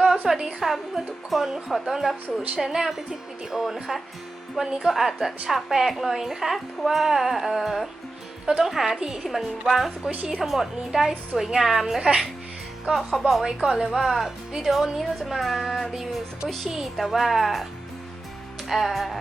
ก็สวัสดีค่ะเพื่อนๆทุกคนขอต้อนรับสู่ช anel พิทิตวิดีโอนะคะ วันนี้ก็อาจจะฉากแปลกหน่อยนะคะ เพราะว่าเออเราต้องหาที่ที่มันวางสกุชี่ทั้งหมดนี้ได้สวยงามนะคะ ก็ขอบอกไว้ก่อนเลยว่าวิดีโอนี้เราจะมารีวิวสกุชี่แต่ว่าเออ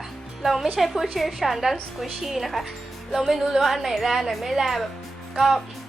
เราไม่ใช่ผู้เชี่ยวชาญด้านสกุชี่นะคะ เราไม่รู้เลยว่าอันไหนแร่อันไหนไม่แร่แบบก็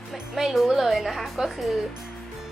ไม่ไม่รู้เลยนะคะ ก็คือ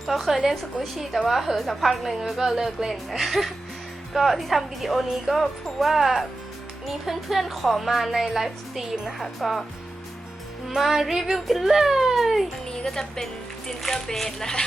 ก็เคยเล่นสกูชี่แต่ว่าเหอสักพักหนึ่งแล้วก็เลิกเล่นนะ ก็ที่ทำวิดีโอนี้ก็เพราะว่ามีเพื่อนๆขอมาในไลฟ์สตรีมนะคะ ก็มารีวิวกันเลยอันนี้ก็จะเป็นจินเจอร์เบดนะคะ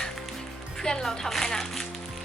เพื่อนเราทำให้นะ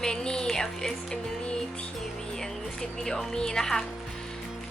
m a n y LPS Emily TV and Music Video Me นะคะ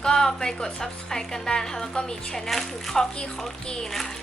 ก็ไปกด subscribe กันได้นะคะ แล้วก็มีช anel คือ c o c k y c o c k y นะคะ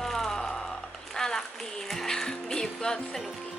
ก็ น่ารักดีนะคะบีบก็สนุกดี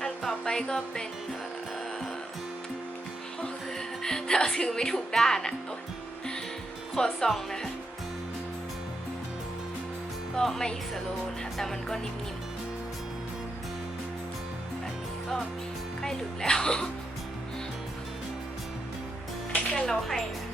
อันต่อไปก็เป็นเอ่อถ้าถือไม่ถูกด้านอะโอ๊ยโคดซองนะคะ ก็ไม่อิสโลนะคะแต่มันก็นิ่มๆ อันนี้ก็ใกล้หลุดแล้วแค่เราให้นะ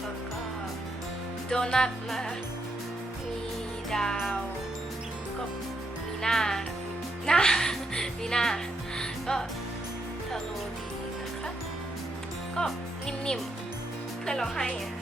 แล้วก็โดนัทนะคะมีดาว ก็มีหน้าหน้ามีหน้า ก็ทะโลดีนะคะก็นิ่มๆ เพื่อนเราให้อะ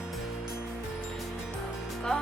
ก็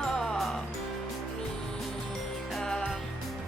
มีเอ่อ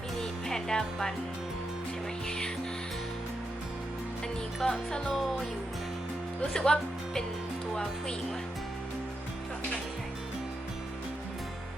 มินิแพนด้าบันใช่ไหมอันนี้ก็สโลอยู่นะรู้สึกว่าเป็นตัวผู้หญิงวะก็ไม่ใช่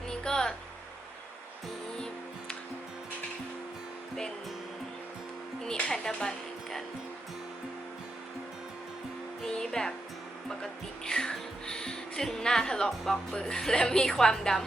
นนี้ก็ ซึ่งหน้าถลอกบอกเปิดและมีความดำ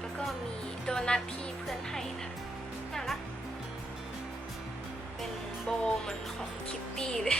แล้วก็มีโดนัทที่เพื่อนให้นะน่ารัก เป็นโบเหมือนของคิตตี้เลย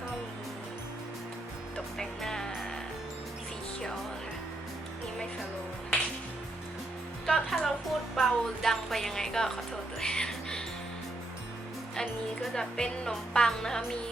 ก็มีตกแต่งหน้าสีเขียวค่ะ นี่ไม่สโลนะก็ถ้าเราพูดเบาดังไปยังไงก็ขอโทษด้วยอันนี้ก็จะเป็นขนมปังนะคะ มี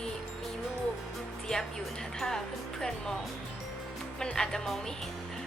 รูปรูปเจี๊ยบอยู่นะถ้าเพื่อนๆมอง มันอาจจะมองไม่เห็นนะ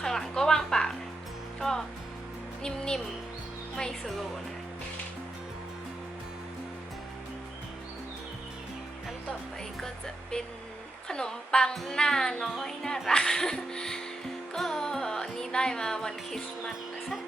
ข้างหลังก็ว่างเปล่านะ ก็นิ่มๆ ไม่สโลนะอันต่อไปก็จะเป็นขนมปังหน้าน้อยน่ารัก ก็นนี้ได้มาวันคริสต์มาสนะคะ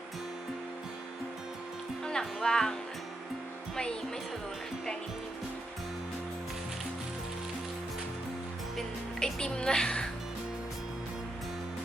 ข้างหลังว่างนะ ไม่ไม่สโลนะแต่นิ่มๆ ติมนะ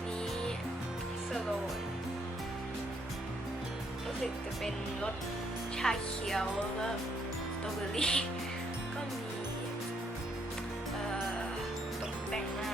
นี้สโลว์รู้สึกจะเป็นรสชาเขียวแล้วก็สตรอเบอรี่ ก็มี เอ่อตกแต่งหน้า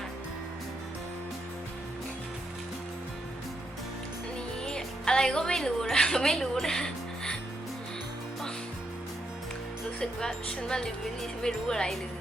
อันนี้อะไรก็ไม่รู้นะ ไม่รู้นะ รู้สึกว่าฉันมารีวิวนี่ฉันไม่รู้อะไรเลย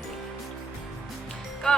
ก็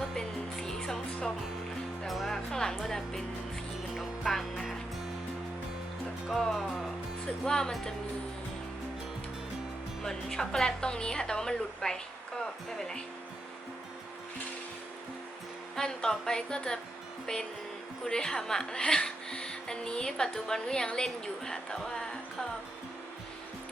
ก็เป็นสีส้มๆ แต่ว่าข้างหลังก็จะเป็นสีเหมือนนมปังนะคะ แล้วก็รู้สึกว่ามันจะมีเหมือนช็อกโกแลตตรงนี้ค่ะ แต่ว่ามันหลุดไปก็ไม่เป็นไรอันต่อไปก็จะเป็นกุเรฮามะนะคะ อันนี้ปัจจุบันก็ยังเล่นอยู่ค่ะ แต่ว่าก็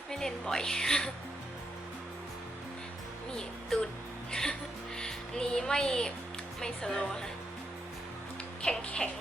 ไม่เล่นบ่อย มีตุดอัน ไม่ไม่สโลว์นะแข็งแข็ง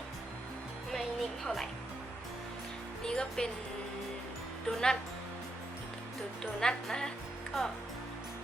ไม่นิ่มเท่าไหร่ นี่ก็เป็นโดนัทโดโดนัทนะคะก็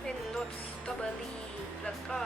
เป็นรสสตรอเบอรี่แล้วก็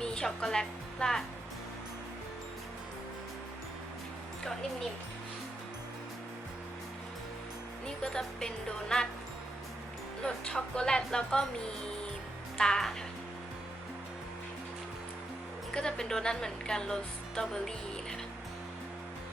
มีช็อกโกแลตราดก็นิ่มๆ นี่ก็จะเป็นโดนัทรสช็อกโกแลตแล้วก็มีตาค่ะ ก็จะเป็นโดนัทเหมือนกันรสสตรอเบอรี่นะคะ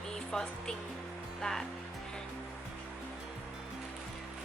มีฟรอสติ้งราด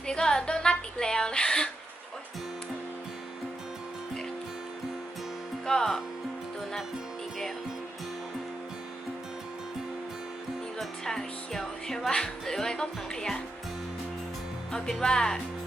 นี่ก็โดนัทอีกแล้วนะก็โดนัทอีกแล้วนี่รสชาเขียวใช่ปะหรือไม่ก็สังขยาเอาเป็นว่า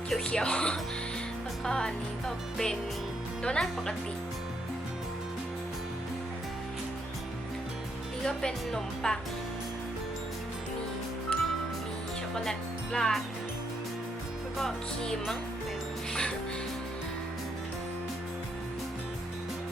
เขียวๆแล้วก็อันนี้ก็เป็นโดนัทปกติ ก็เป็นขนมปัง มีมีช็อกโกแลตราด แล้วก็ครีมมั้ง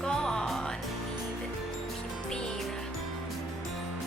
ก็อันนี้เป็นคิตตี้นะ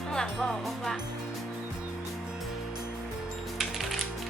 ข้างหลังก็ว่างๆ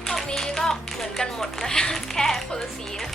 พวกนี้ก็เหมือนกันหมดนะ แค่คนละสีนะ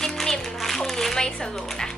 นิ่มๆนะคะพวกนี้ไม่สโลนะ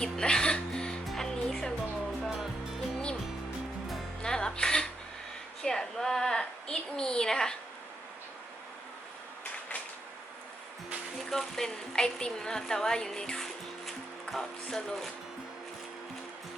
กิตนะ อันนี้สโลก็นิ่มๆ น่ารัก เขียนว่า eat me นะคะ นี่ก็เป็นไอติมนะคะแต่ว่าอยู่ในถุงก็สโล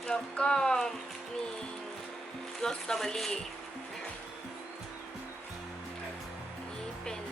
แล้วก็มีรสสตรอเบอรี่นี่เป็น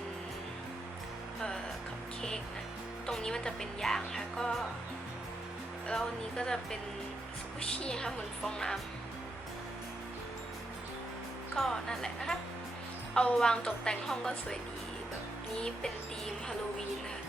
เอ่อ คัพเค้กนะ ตรงนี้มันจะเป็นยางค่ะก็ แล้วอันนี้ก็จะเป็นสกุชี่ค่ะเหมือนฟองน้ำก็นั่นแหละนะคะเอาวางตกแต่งห้องก็สวยดีแบบนี้เป็นธีมฮาโลวีนนะคะ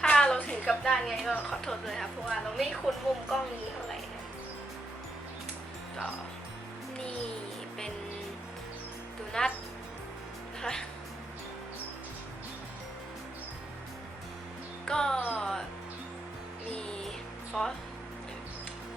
ถ้าเราถือกลับด้านไงก็ขอโทษเลยค่ะเพราะว่าเราไม่คุ้นมุมกล้องนี้เท่าไหร่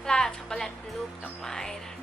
ราดช็อกโกแลตเป็นรูปดอกไม้นะ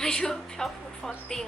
ไม่ชอบชอบพูดฟอสติ้ง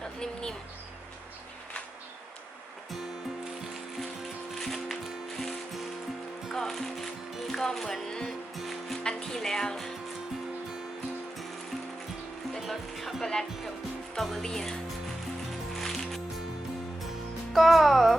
ก็นิ่มๆก็นี่ก็เหมือนอันที่แล้ว เป็นรสช็อกโกแลตกับสตรอเบอรี่นะก็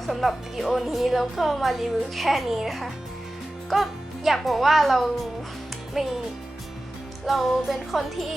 สำหรับวิดีโอนี้เราก็มารีวิวแค่นี้นะคะ ก็อยากบอกว่าเรา ไม่เราเป็นคนที่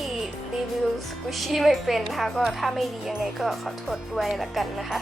รีวิวสกูชี่ไม่เป็นนะคะก็ถ้าไม่ดียังไงก็ขอโทษด้วยละกันนะคะ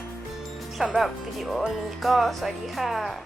สำหรับวิดีโอนี้ก็สวัสดีค่ะ